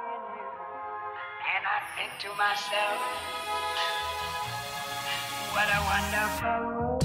And I think to myself, what a wonderful world.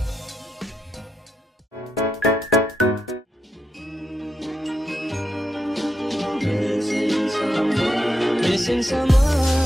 Missing someone. Missing someone.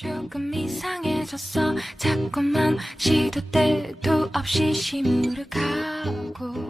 조금 이상해졌어. 자꾸만 시도 때도 없이 시무룩하고